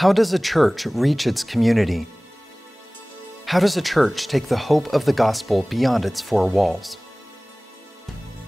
How does a church reach its community? How does a church take the hope of the gospel beyond its four walls?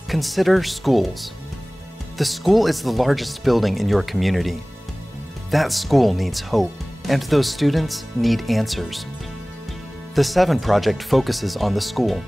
Consider schools. The school is the largest building in your community. That school needs hope, and those students need answers. The Seven Project focuses on the school.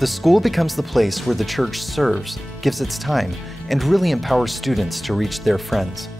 The school becomes the place where the church serves, gives its time, and really empowers students to reach their friends.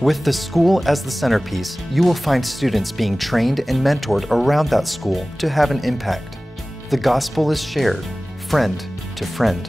With the school as the centerpiece, you will find students being trained and mentored around that school to have an impact. The gospel is shared, friend to friend.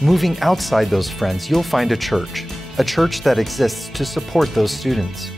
Moving outside those friends, you'll find a church, a church that exists to support those students.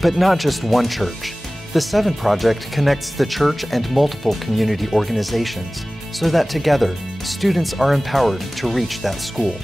But not just one church. The Seven Project connects the church and multiple community organizations so that together, students are empowered to reach that school.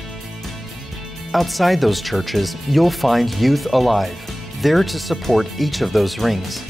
Outside those churches, you'll find Youth Alive, there to support each of those rings.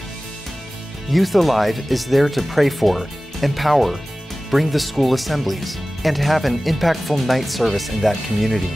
Youth Alive is there to pray for, empower, bring the school assemblies, and have an impactful night service in that community.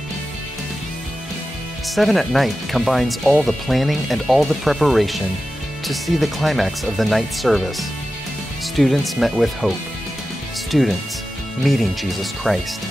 Seven at Night combines all the planning and all the preparation to see the climax of the night service. Students met with hope. Students meeting Jesus Christ.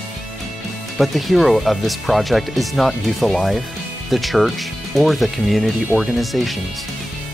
But the hero of this project is not Youth Alive, the church, or the community organizations.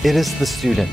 It is the student.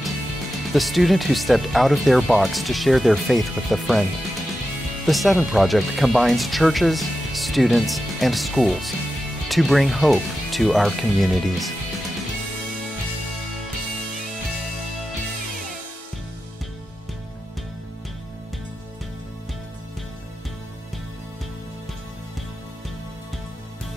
The student who stepped out of their box to share their faith with a friend. The Seven Project combines churches, students, and schools to bring hope to our communities.